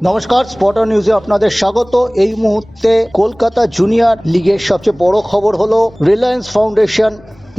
নমস্কার স্পটার নিউজে আপনাদের স্বাগত। এই মুহূর্তে কলকাতা জুনিয়র লিগের সবচেয়ে বড় খবর হলো রিলায়েন্স ফাউন্ডেশন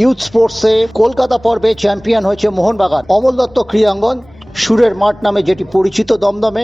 ইউথ স্পোর্টসে কলকাতা পর্বে চ্যাম্পিয়ন হয়েছে মোহনবাগান। অমল দত্ত ক্রীড়াঙ্গন, সুরের মাঠ নামে যেটি পরিচিত দমদমে,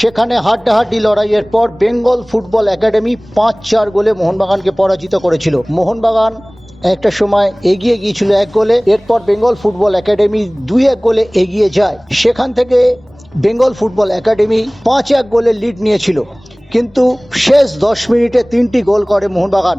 সেখানে হাড্ডাহাড্ডি লড়াইয়ের পর বেঙ্গল ফুটবল একাডেমি পাঁচ চার গোলে মোহনবাগানকে পরাজিত করেছিল। মোহনবাগান একটা সময় এগিয়ে গিয়েছিল এক গোলে, এরপর বেঙ্গল ফুটবল একাডেমি দুই এক গোলে এগিয়ে যায়। সেখান থেকে বেঙ্গল ফুটবল একাডেমি পাঁচ এক গোলের লিড নিয়েছিল। কিন্তু শেষ দশ মিনিটে তিনটি গোল করে মোহনবাগান।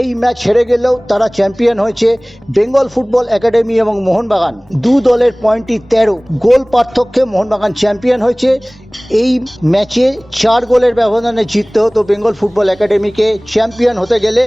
এই ম্যাচ হেরে গেলেও তারা চ্যাম্পিয়ন হয়েছে বেঙ্গল ফুটবল একাডেমি এবং মোহনবাগান। দু দলের পয়েন্টই তেরো। গোল পার্থক্যে মোহনবাগান চ্যাম্পিয়ন হয়েছে। এই ম্যাচে চার গোলের ব্যবধানে জিততে হতো বেঙ্গল ফুটবল একাডেমিকে চ্যাম্পিয়ন হতে গেলে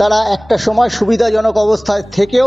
তারা একটা সময় সুবিধাজনক অবস্থায় থেকেও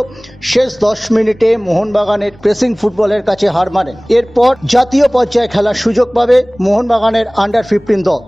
শেষ দশ মিনিটে মোহনবাগানের প্রেসিং ফুটবলের কাছে হার মানেন এরপর জাতীয় পর্যায়ে খেলার সুযোগ পাবে মোহনবাগানের আন্ডার ফিফটিন দল।